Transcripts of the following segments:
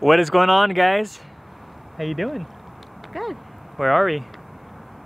What is going on, guys? How you doing? Good. Where are we?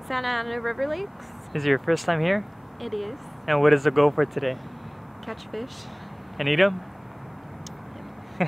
Santa Ana River Lakes. Is it your first time here? It is. And what is the goal for today? Catch fish. And eat them?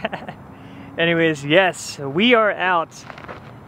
Anyways, yes, we are out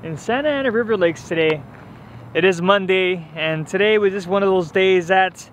in Santa Ana River Lakes today. It is Monday, and today was just one of those days that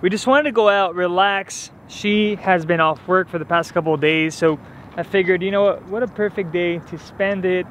we just wanted to go out, relax. She has been off work for the past couple of days, so I figured, you know what, what a perfect day to spend it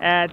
at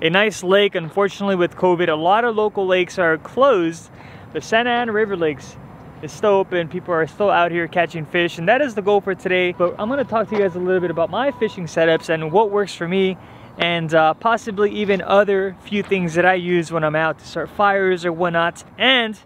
a nice lake. Unfortunately, with COVID, a lot of local lakes are closed. The Santa Ana River Lakes is still open. People are still out here catching fish, and that is the goal for today. But I'm gonna talk to you guys a little bit about my fishing setups and what works for me, and uh, possibly even other few things that I use when I'm out to start fires or whatnot. And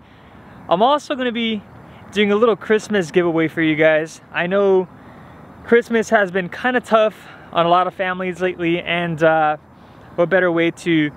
I'm also gonna be doing a little Christmas giveaway for you guys. I know Christmas has been kind of tough on a lot of families lately and uh, what better way to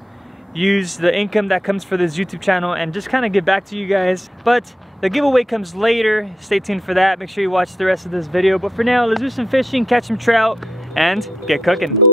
use the income that comes for this YouTube channel and just kind of get back to you guys. But the giveaway comes later. Stay tuned for that. Make sure you watch the rest of this video. But for now, let's do some fishing, catch some trout, and get cooking.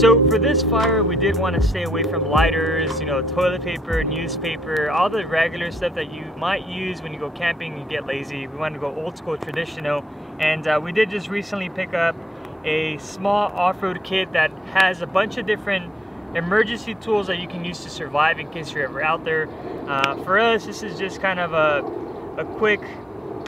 So for this fire, we did want to stay away from lighters, you know, toilet paper, newspaper, all the regular stuff that you might use when you go camping and get lazy. We wanted to go old school traditional. And uh, we did just recently pick up a small off-road kit that has a bunch of different emergency tools that you can use to survive in case you're ever out there. Uh, for us, this is just kind of a, a quick,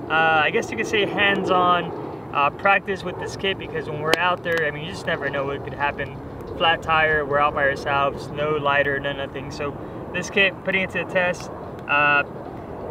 uh, I guess you could say hands-on uh, practice with this kit because when we're out there, I mean, you just never know what could happen flat tire, we're out by ourselves, no lighter, no nothing. So this kit, putting it to the test, uh,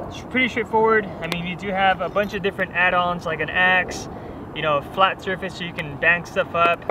it's pretty straightforward. I mean, you do have a bunch of different add-ons like an axe, you know, a flat surface so you can bang stuff up,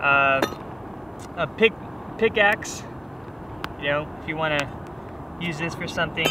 uh, a pick pickaxe, you know, if you want to use this for something,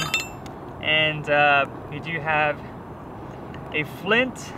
and uh, you do have a flint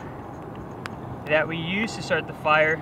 that we use to start the fire,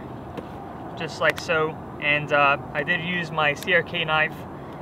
just like so and uh, I did use my CRK knife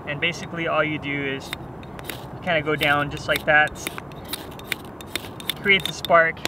and basically all you do is kind of go down just like that creates a spark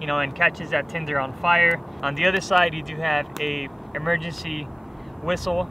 you know and catches that tinder on fire. On the other side you do have a emergency whistle.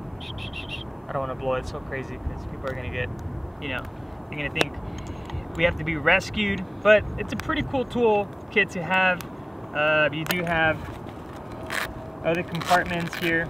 I don't want to blow it so crazy because people are gonna get you know they're gonna think we have to be rescued. But it's a pretty cool tool kit to have. Uh, you do have other compartments here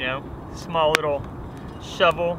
you know, small little shovel.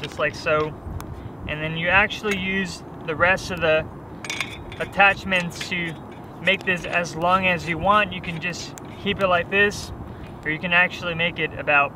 Just like so. And then you actually use the rest of the attachments to make this as long as you want. You can just keep it like this, or you can actually make it about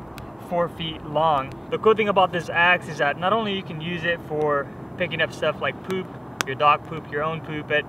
four feet long. The cool thing about this axe is that not only you can use it for picking up stuff like poop, your dog poop, your own poop, but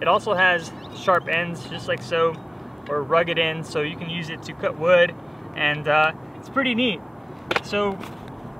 it also has sharp ends, just like so, or rugged ends, so you can use it to cut wood, and uh, it's pretty neat. So,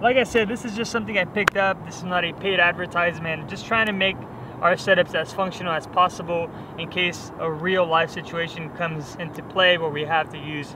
like I said, this is just something I picked up. This is not a paid advertisement. Just trying to make our setups as functional as possible in case a real life situation comes into play where we have to use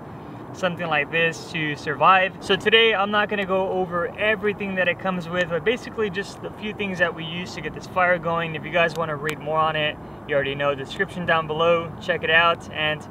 something like this to survive. So today I'm not gonna go over everything that it comes with, but basically just the few things that we use to get this fire going. If you guys wanna read more on it, you already know the description down below, check it out, and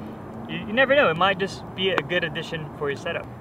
you, you never know, it might just be a good addition for your setup.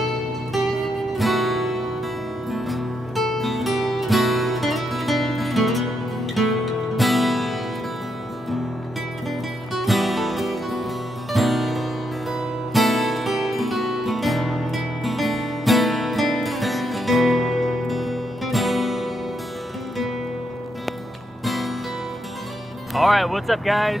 Alright, what's up guys?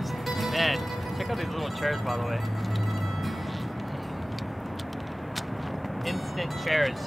Man, check out these little chairs by the way. Instant chairs.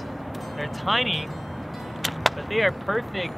They're tiny, but they are perfect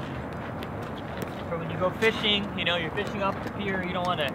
for when you go fishing. You know, you're fishing off the pier, you don't want to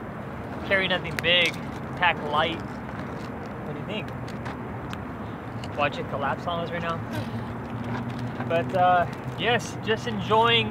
carry nothing big, pack light. What do you think? Watch it collapse on us right now. But uh, yes, just enjoying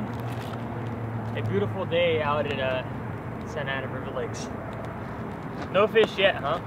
a beautiful day out at uh, Santa Ana River Lakes. No fish yet, huh?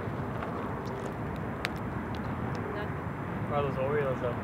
What are those Orioles though?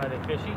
Are they fishy?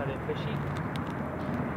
Are they fishy?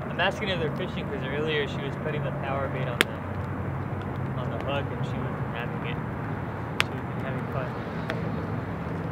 I'm asking if they're fishing because earlier she was putting the power bait on the on the hook and she wasn't having it. She was having fun.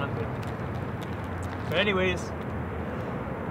I'm good. But anyways,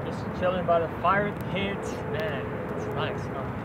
just chilling by the fire pit. Man, it's nice, huh?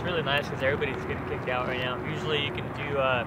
It's really nice because everybody's getting kicked out right now. Usually you can do uh,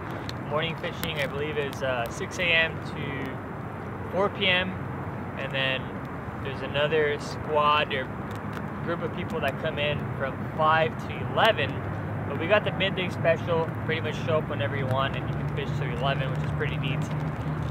morning fishing, I believe is uh, 6 a.m. to 4 p.m. And then there's another squad or group of people that come in from 5 to 11. But we got the midday special, pretty much show up whenever you want and you can fish till 11, which is pretty neat.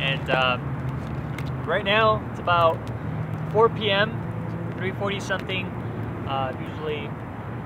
And uh, right now it's about 4 p.m., 3.40 something. Uh, usually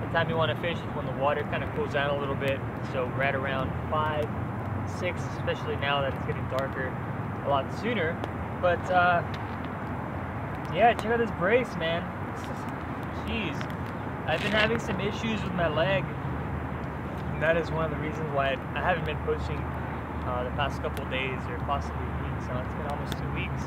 the time you want to fish is when the water kind of cools down a little bit. So right around 5, 6, especially now that it's getting darker a lot sooner. But uh, yeah, check out this brace, man. Jeez. I've been having some issues with my leg. And that is one of the reasons why I haven't been posting uh, the past couple days or possibly weeks. Uh, it's been almost two weeks.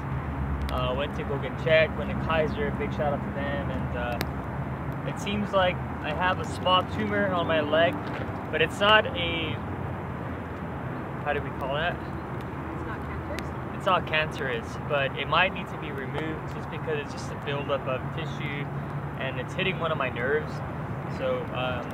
Uh, went to go get checked, went to Kaiser, big shout out to them. And uh, it seems like I have a small tumor on my leg, but it's not a, how do we call that? It's not cancerous? It's not cancerous, but it might need to be removed just because it's just a buildup of tissue and it's hitting one of my nerves. So um,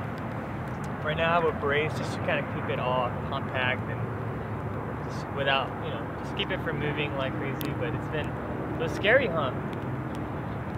right now I have a brace just to kind of keep it all compact and just without, you know, just keep it from moving like crazy. But it's been, was scary, huh?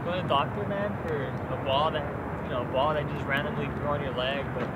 Going to the doctor, man, for a ball that, you know, a ball that just randomly grew on your leg. But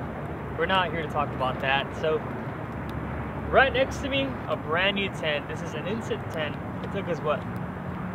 we're not here to talk about that. So right next to me, a brand new tent. This is an instant tent. It took us what,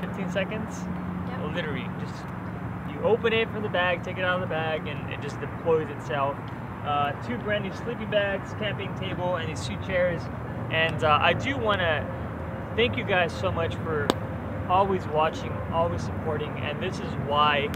15 seconds? Yep. Literally, just you open it from the bag, take it out of the bag, and it just deploys itself. Uh, two brand new sleeping bags, camping table, and these two chairs. And uh, I do want to thank you guys so much for always watching, always supporting, and this is why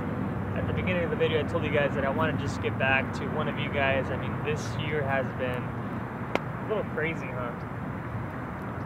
at the beginning of the video I told you guys that I want to just get back to one of you guys. I mean, this year has been a little crazy, huh?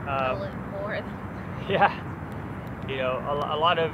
a Uh, little more yeah, you know, a, a lot of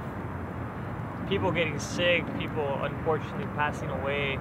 people getting sick, people unfortunately passing away,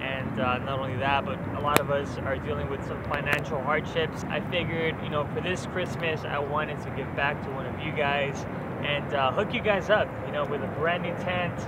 and uh, not only that, but a lot of us are dealing with some financial hardships. I figured, you know, for this Christmas, I wanted to give back to one of you guys and uh, hook you guys up, you know, with a brand new tent,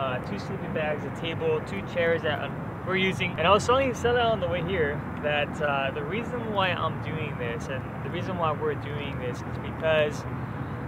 uh, two sleeping bags, a table, two chairs that we're using. And I was telling Stella on the way here that uh, the reason why I'm doing this and the reason why we're doing this is because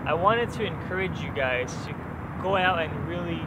I wanted to encourage you guys to go out and really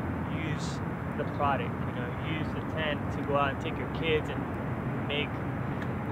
use the product. You know, use the tent to go out and take your kids and make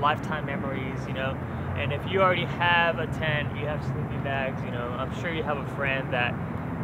lifetime memories. You know, and if you already have a tent, you have sleeping bags. You know, I'm sure you have a friend that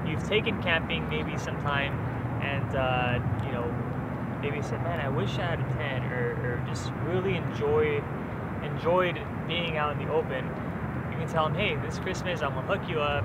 you've taken camping maybe sometime, and uh, you know, maybe said, "Man, I wish I had a tent," or, or just really enjoy enjoyed being out in the open. You can tell them, "Hey, this Christmas I'm gonna hook you up."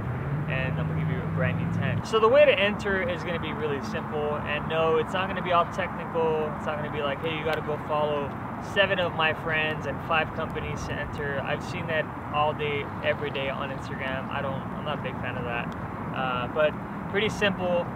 and I'm gonna give you a brand new tent. So the way to enter is gonna be really simple, and no, it's not gonna be all technical. It's not gonna be like, hey, you gotta go follow seven of my friends and five companies to enter. I've seen that all day, every day on Instagram. I don't, I'm not a big fan of that. Uh, but pretty simple.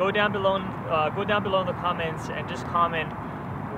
Go down below, uh, go down below in the comments and just comment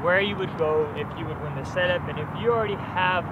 where you would go if you would win the setup, and if you already have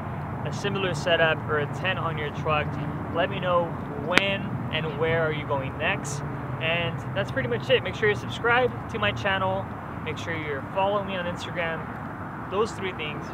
a similar setup or a tent on your truck, let me know when and where are you going next. And that's pretty much it. Make sure you subscribe to my channel. Make sure you're following me on Instagram. Those three things.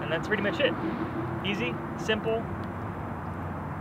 And that's pretty much it. Easy, simple,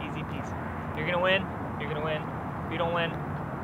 easy peasy. You're gonna win, you're gonna win. If you don't win,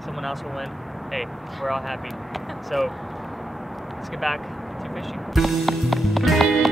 someone else will win. Hey, we're all happy. So let's get back to fishing.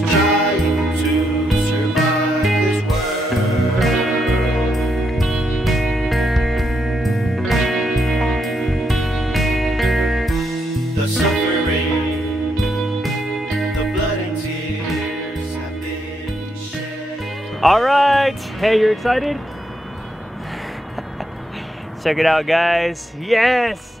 Hey, you're excited? Check it out, guys. Yes.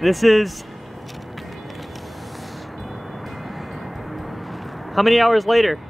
This is. How many hours later?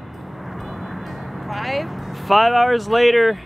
Five. Five hours later.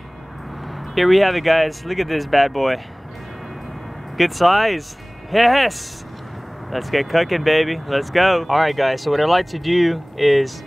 Here we have it, guys. Look at this bad boy. Good size. Yes. Let's get cooking, baby. Let's go. All right, guys. So what I like to do is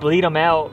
bleed them out.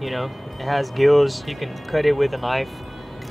You know, it has gills. You can cut it with a knife.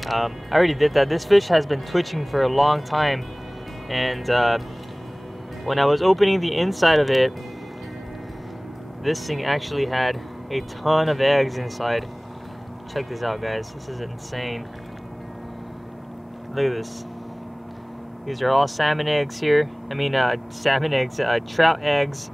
Um, I already did that. This fish has been twitching for a long time. And uh, when I was opening the inside of it, this thing actually had a ton of eggs inside. Check this out, guys. This is insane. Look at this. These are all salmon eggs here. I mean, uh, salmon eggs, uh, trout eggs.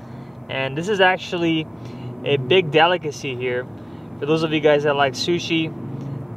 And this is actually a big delicacy here. For those of you guys that like sushi,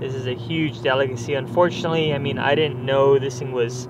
this is a huge delicacy. Unfortunately, I mean, I didn't know this thing was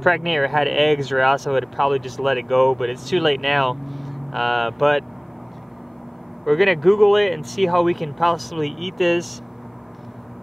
pregnant or had eggs, or else I would probably just let it go. But it's too late now. Uh, but we're gonna Google it and see how we can possibly eat this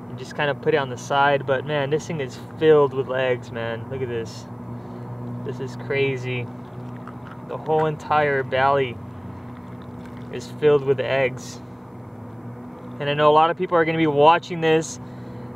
and just kind of put it on the side. But man, this thing is filled with eggs, man. Look at this. This is crazy. The whole entire valley is filled with eggs. And I know a lot of people are gonna be watching this.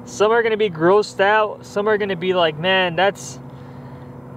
Some are gonna be grossed out. Some are gonna be like, man, that's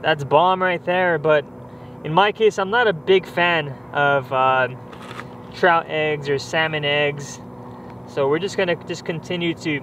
that's bomb right there. But in my case, I'm not a big fan of uh, trout eggs or salmon eggs. So we're just gonna just continue to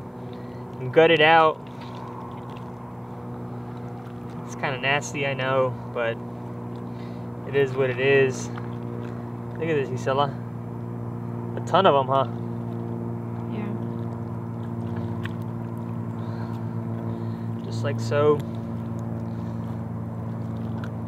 gut it out. It's kind of nasty, I know, but it is what it is. Look at this, Gisella. A ton of them, huh? Yeah. Just like so.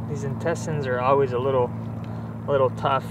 These intestines are always a little, a little tough.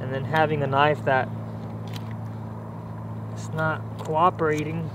And then having a knife that it's not cooperating.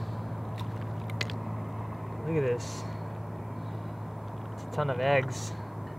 Look at this. It's a ton of eggs.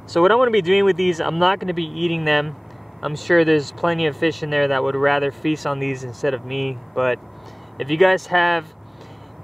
So what I'm to be doing with these, I'm not going to be eating them. I'm sure there's plenty of fish in there that would rather feast on these instead of me. But if you guys have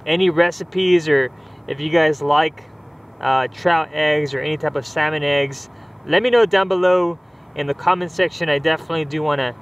any recipes or if you guys like uh, trout eggs or any type of salmon eggs, let me know down below in the comment section. I definitely do want to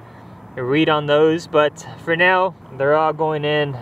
read on those. But for now, they're all going in.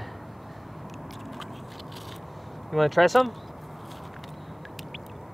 You want to try some?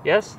Yes?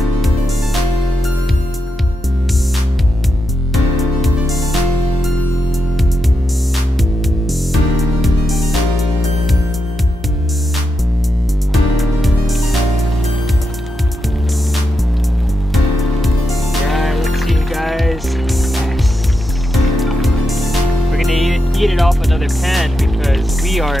Eat it, off another pan because we are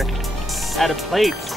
out of plates.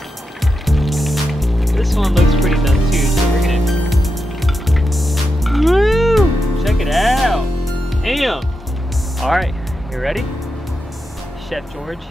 This one looks pretty done too, so we're gonna. Woo! Check it out. Damn. All right, you ready, Chef George?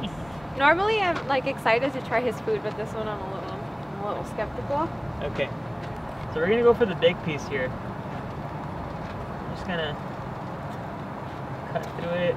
Normally, I'm like excited to try his food, but this one I'm a little, I'm a little skeptical. Okay. So we're gonna go for the big piece here. Just gonna cut through it.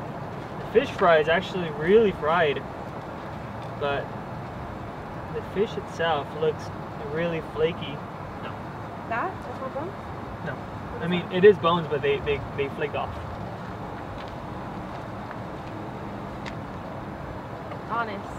The fish fry is actually really fried, but the fish itself looks really flaky. That? That's not No. I mean, it is bones, but they, they, they flake off. honest.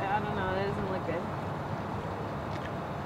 I don't know. That doesn't look good.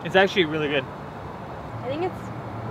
It's actually really good. I think it's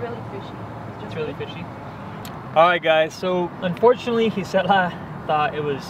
really fishy. It's really fishy. All right, guys. So unfortunately, Gisella thought it was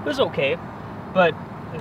it was okay, but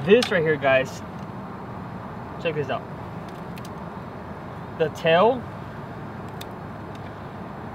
this right here, guys. Check this out. The tail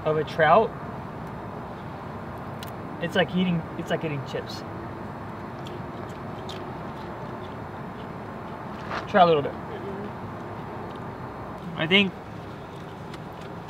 of a trout. It's like eating. It's like eating chips. Try a little bit. I think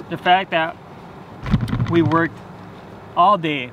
the fact that we worked all day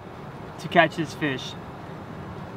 to catch this fish,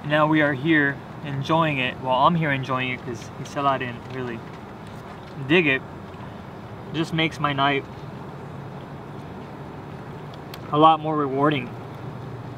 and now we are here enjoying it. Well, I'm here enjoying it because Gisella didn't really dig it. Just makes my night a lot more rewarding.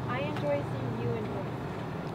I enjoy seeing you enjoy.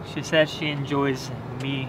it. She says she enjoys me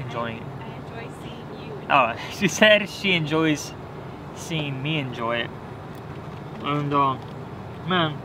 enjoying it. I enjoy seeing you. Oh, she said she enjoys seeing me enjoy it. And, uh, man.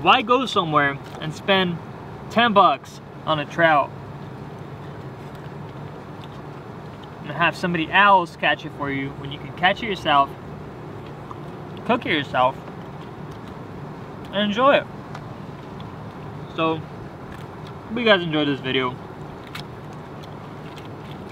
Why go somewhere and spend 10 bucks on a trout and have somebody else catch it for you when you can catch it yourself, cook it yourself, and enjoy it? So, hope you guys enjoyed this video.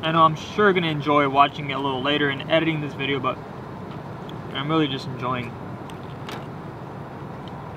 I know I'm sure gonna enjoy watching it a little later and editing this video, but I'm really just enjoying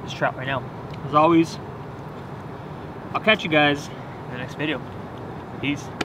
this trout right now. As always, I'll catch you guys in the next video. Peace.